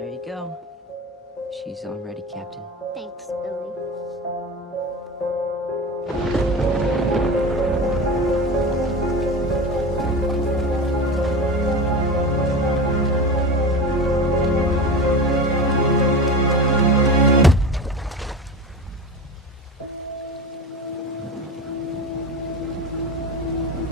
There you go. She's all ready, Captain. Thanks, Billy.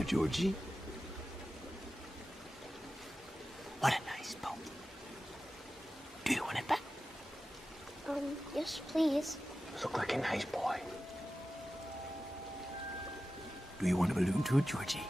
Hiya, Georgie. What a nice boat. Do you want it back? Um, yes, please. You Look like a nice boy. Do you want a balloon too, Georgie?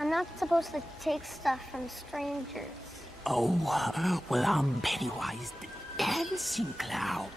I'm not supposed to take stuff from strangers. Oh, uh, well, I'm Pennywise the Dancing Clown.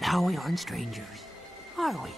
Now we aren't strangers, are we?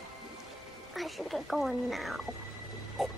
I should get going now. Oh.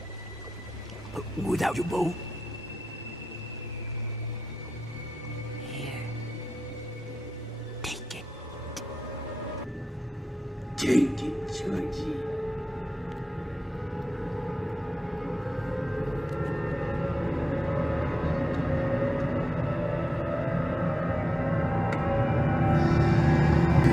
Without your boat, Here. Take it. Take it, Georgie.